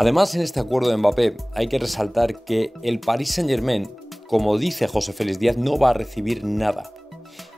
Además, en este acuerdo de Mbappé hay que resaltar que el Paris Saint-Germain, como dice José Félix Díaz, no va a recibir nada.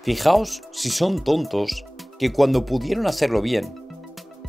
Fijaos si son tontos que cuando pudieron hacerlo bien,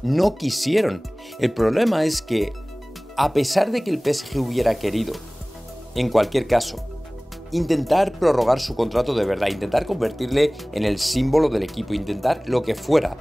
no quisieron. El problema es que, a pesar de que el PSG hubiera querido, en cualquier caso, intentar prorrogar su contrato de verdad, intentar convertirle en el símbolo del equipo, intentar lo que fuera.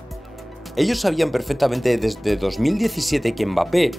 Ellos sabían perfectamente desde 2017 que Mbappé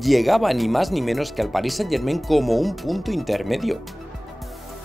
llegaba ni más ni menos que al Paris Saint-Germain como un punto intermedio.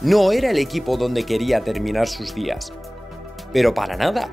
No era el equipo donde quería terminar sus días. Pero para nada.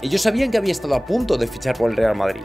Ellos sabían que había estado a punto de fichar por el Real Madrid.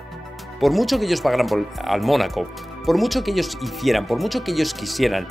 Por mucho que ellos pagaran al Mónaco, por mucho que ellos hicieran, por mucho que ellos quisieran,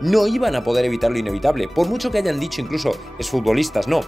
no iban a poder evitar lo inevitable. Por mucho que hayan dicho incluso es futbolistas, no.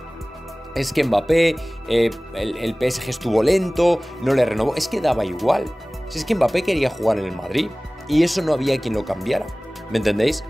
Es que Mbappé, eh, el, el PSG estuvo lento, no le renovó. Es que daba igual. Si es que Mbappé quería jugar en el Madrid y eso no había quien lo cambiara. ¿Me entendéis?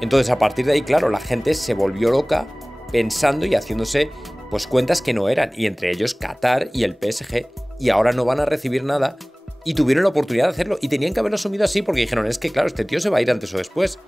Entonces a partir de ahí, claro, la gente se volvió loca pensando y haciéndose pues cuentas que no eran, y entre ellos Qatar y el PSG, y ahora no van a recibir nada, y tuvieron la oportunidad de hacerlo, y tenían que haberlo asumido así porque dijeron, es que claro, este tío se va a ir antes o después.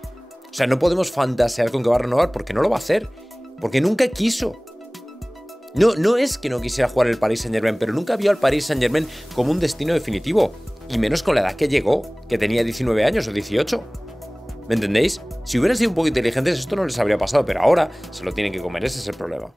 O sea, no podemos fantasear con que va a renovar porque no lo va a hacer. Porque nunca quiso. No, no es que no quisiera jugar el Paris Saint Germain, pero nunca vio al Paris Saint Germain como un destino definitivo. Y menos con la edad que llegó, que tenía 19 años o 18. ¿Me entendéis? Si hubieran sido un poco inteligentes, esto no les habría pasado, pero ahora se lo tienen que comer, ese es el problema.